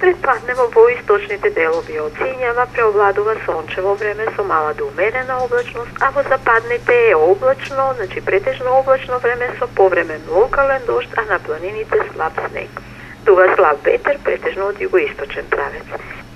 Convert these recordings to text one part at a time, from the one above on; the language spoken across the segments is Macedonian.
Предпаднево во источните делови од синјава преовладува сончево време со мала до умерена облачност, а во западните е облачно, значи претежно облачно време со повремен локален дожд, а на планините слаб снег. Дува слаб ветер, претежно од југоисточен правец.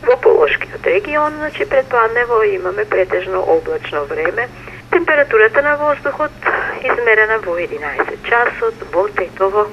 Во Полошкиот регион, значи предпладнево имаме претежно облачно време, Температурата на воздухот измерена во 11 часот во Тетово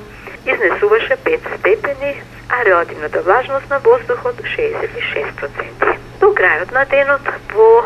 изнесуваше 5 степени, а релативната влажност на воздухот 66%. До крајот на денот во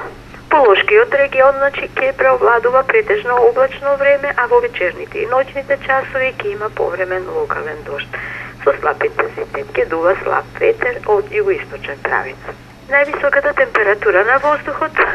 Полошкиот регион значи ќе преовладува претежно облачно време, а во вечерните и ноќните часови ќе има повремен локален дожд. Со слаб интензитет ќе дува слаб ветер од југоисточен правец. Највисоката температура на воздухот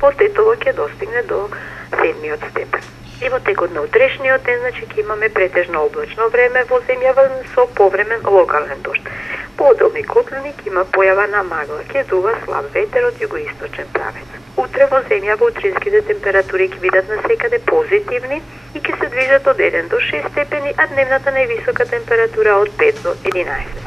по Тетово ќе достигне до 7 степен. И во текот на утрешниот ден, значи, ќе имаме претежно облачно време во земјава со повремен локален дожд. По одолни котлени ќе има појава на магла, ќе дува слаб ветер од југоисточен правец. Утре во земјава утринските температури ќе бидат на секаде позитивни и ќе се движат од 1 до 6 степени, а дневната највисока температура од 5 до 11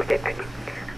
степени.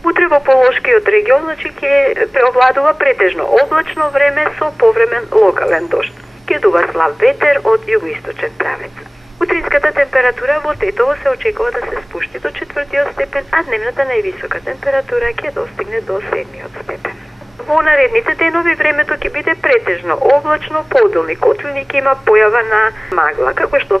Утре во Полошкиот регион, значи, ќе преовладува претежно облачно време со повремен локален дожд ќе дува слаб ветер од југоисточен правец. Утринската температура во Тетово се очекува да се спушти до четвртиот степен, а дневната највисока температура ќе достигне до седмиот степен. Во наредните денови времето ќе биде претежно облачно, подолни котвини ќе има појава на магла. Како што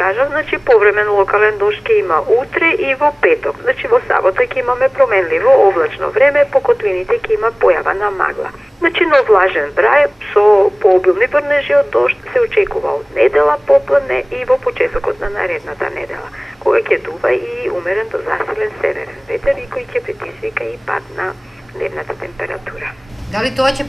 кажав, значи повремен локален дожд ќе има утре и во петок. Значи во сабота ќе имаме променливо облачно време, по котлините ќе има појава на магла. Значи но влажен брај со пообилни врнежи од дожд се очекува од недела попладне и во почетокот на наредната недела, кога ќе дува и умерен до засилен северен ветер и кој ќе предизвика и пад на дневната температура. Дали тоа ќе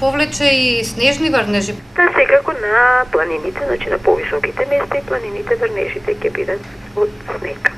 повлече и снежни врнежи? Да, секако на планините, значи на повисоките места и планините врнежите ќе бидат од снег.